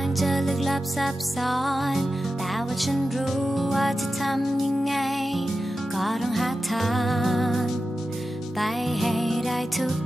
างจะลึกลับซับซ้อน แต่ว่าฉันรู้ว่าจะทำยังไง ก็ต้องหาทางไปให้ได้ทุก